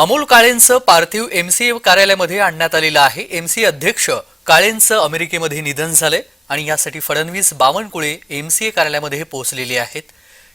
अमोल काळेंचं पार्थिव एमसीए कार्यालयामध्ये आणण्यात आलेलं आहे. एमसीए अध्यक्ष काळेंचं अमेरिकेमध्ये निधन झालंय आणि यासाठी फडणवीस बावनकुळे एमसीए कार्यालयामध्ये पोहोचलेले आहेत.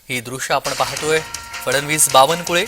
ही दृश्य आपण पाहतोय. फडणवीस बावनकुळे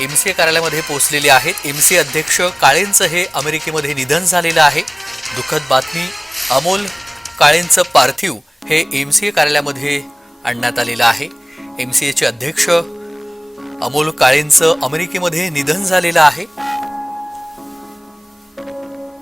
एमसीए कार्यालयामध्ये पोहोचलेले आहेत. एमसीए अध्यक्ष काळेंचं हे अमेरिकेमध्ये निधन झालेलं आहे. दुःखद बातमी अमोल काळेंचं पार्थिव हे एमसीए कार्यालयामध्ये आणण्यात आलेलं आहे. एमसीएचे अध्यक्ष अमोल काळेंचं अमेरिकेमध्ये निधन झालेलं आहे.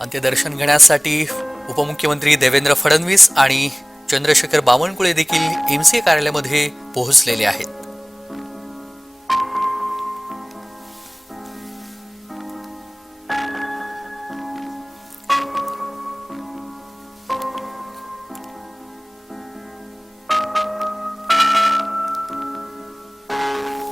अंत्यदर्शन घेण्यासाठी उपमुख्यमंत्री देवेंद्र फडणवीस आणि चंद्रशेखर बावनकुळे देखील एमसीए कार्यालयामध्ये पोहोचलेले आहेत.